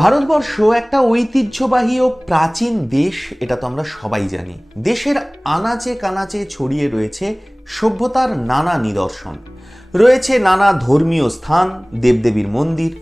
ভারতবর্ষ একটা ঐতিহ্যবাহী ও প্রাচীন দেশ, এটা তো আমরা সবাই জানি। দেশের আনাচে কানাচে ছড়িয়ে রয়েছে সভ্যতার নানা নিদর্শন। রয়েছে নানা ধর্মীয় স্থান, দেবদেবীর মন্দির।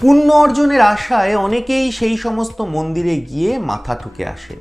পুণ্য অর্জনের আশায় অনেকেই সেই সমস্ত মন্দিরে গিয়ে মাথা ঠুকে আসেন।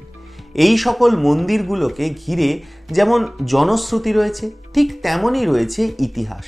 এই সকল মন্দিরগুলোকে ঘিরে যেমন জনশ্রুতি রয়েছে, ঠিক তেমনই রয়েছে ইতিহাস,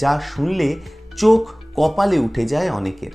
যা শুনলে চোখ কপালে উঠে যায় অনেকের।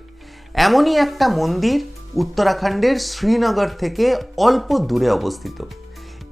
এমনই একটা মন্দির উত্তরাখণ্ডের শ্রীনগর থেকে অল্প দূরে অবস্থিত।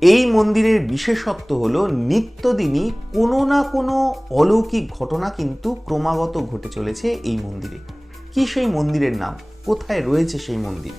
এই মন্দিরের বিশেষত্ব হল, নিত্যদিনই কোনো না কোনো অলৌকিক ঘটনা কিন্তু ক্রমাগত ঘটে চলেছে এই মন্দিরে। কি সেই মন্দিরের নাম? কোথায় রয়েছে সেই মন্দির?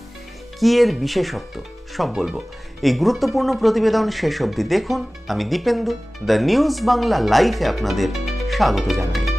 কি এর বিশেষত্ব? সব বলব। এই গুরুত্বপূর্ণ প্রতিবেদন শেষ অবধি দেখুন। আমি দীপেন্দু, দ্য নিউজ বাংলা লাইফে আপনাদের স্বাগত জানাই।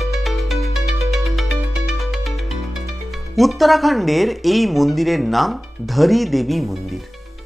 উত্তরাখণ্ডের এই মন্দিরের নাম ধরি দেবী মন্দির।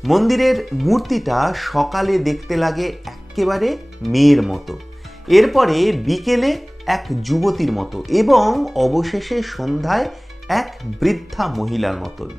মন্দিরের মূর্তিটা সকালে দেখতে লাগে একেবারে মেয়ের মতো। এরপরে বিকেলে এক যুবতীর মতো এবং অবশেষে সন্ধ্যায় এক বৃদ্ধা মহিলার মতন।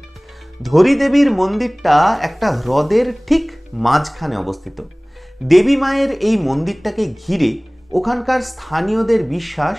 ধরি দেবীর মন্দিরটা একটা হ্রদের ঠিক মাঝখানে অবস্থিত। দেবী মায়ের এই মন্দিরটাকে ঘিরে ওখানকার স্থানীয়দের বিশ্বাস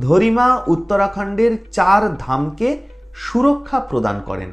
ধরিমা উত্তরাখণ্ডের চার ধামকে সুরক্ষা প্রদান করেন।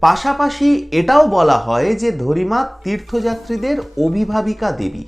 পাশাপাশি এটাও বলা হয় যে ধরিমা তীর্থযাত্রীদের অভিভাবিকা দেবী।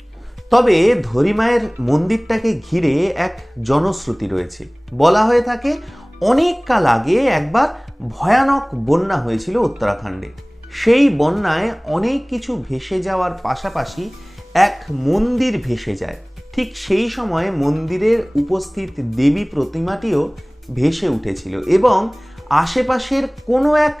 তবে ধরিমায়ের মন্দিরটাকে ঘিরে এক জনশ্রুতি রয়েছে। বলা হয়ে থাকে, অনেক কাল আগে একবার ভয়ানক বন্যা হয়েছিল উত্তরাখণ্ডে। সেই বন্যায় অনেক কিছু ভেসে যাওয়ার পাশাপাশি এক মন্দির ভেসে যায়। ঠিক সেই সময় মন্দিরের উপস্থিত দেবী প্রতিমাটিও ভেসে উঠেছিল এবং আশেপাশের কোনো এক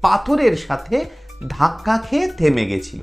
পাথরের সাথে ধাক্কা খেয়ে থেমে গেছিল।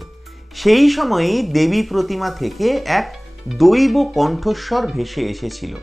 সেই সময়েই দেবী প্রতিমা থেকে এক দৈব কণ্ঠস্বর ভেসে এসেছিল।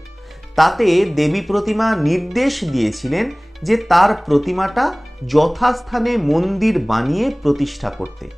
তাতে দেবী প্রতিমা নির্দেশ দিয়েছিলেন যে তার প্রতিমাটা যথাস্থানে মন্দির বানিয়ে প্রতিষ্ঠা করতে।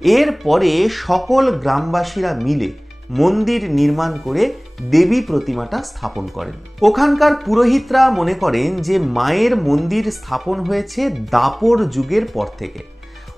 এরপরে সকল গ্রামবাসীরা মিলে মন্দির নির্মাণ করে দেবী প্রতিমাটা স্থাপন করেন। ওখানকার পুরোহিতরা মনে করেন যে মায়ের মন্দির স্থাপন হয়েছে দাপর যুগের পর থেকে।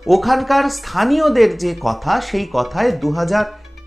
ওখানকার স্থানীয়দের যে কথা, সেই কথায় দু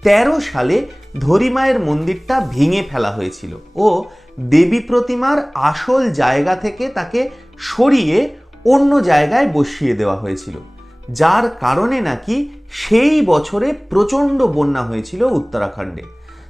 তেরো সালে ধরিমায়ের মন্দিরটা ভেঙে ফেলা হয়েছিল ও দেবী প্রতিমার আসল জায়গা থেকে তাকে সরিয়ে অন্য জায়গায় বসিয়ে দেওয়া হয়েছিল। যার কারণে নাকি সেই বছরে প্রচণ্ড বন্যা হয়েছিল উত্তরাখণ্ডে।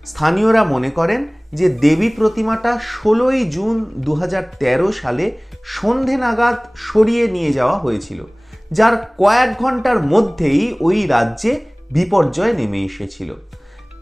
স্থানীয়রা মনে করেন যে দেবী প্রতিমাটা ষোলোই জুন দু হাজার তেরো সালে সন্ধে নাগাদ সরিয়ে নিয়ে যাওয়া হয়েছিল, যার কয়েক ঘণ্টার মধ্যেই ওই রাজ্যে বিপর্যয় নেমে এসেছিল।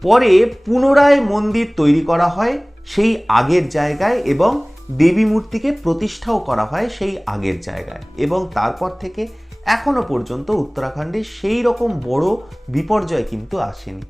পরে পুনরায় মন্দির তৈরি করা হয় সেই আগের জায়গায় এবং দেবী মূর্তিকে প্রতিষ্ঠাও করা হয় সেই আগের জায়গায় এবং তারপর থেকে এখনও পর্যন্ত উত্তরাখণ্ডে সেই রকম বড় বিপর্যয় কিন্তু আসেনি।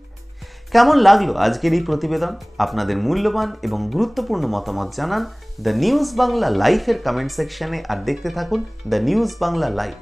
কেমন লাগল আজকের এই প্রতিবেদন? আপনাদের মূল্যবান এবং গুরুত্বপূর্ণ মতামত জানান দ্য নিউজ বাংলা লাইফের কমেন্ট সেকশনে আর দেখতে থাকুন দ্য নিউজ বাংলা লাইফ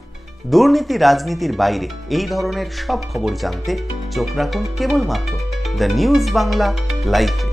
দুর্নীতি, রাজনীতির বাইরে এই ধরনের সব খবর জানতে চোখ রাখুন কেবলমাত্র দ্য নিউজ বাংলা লাইফে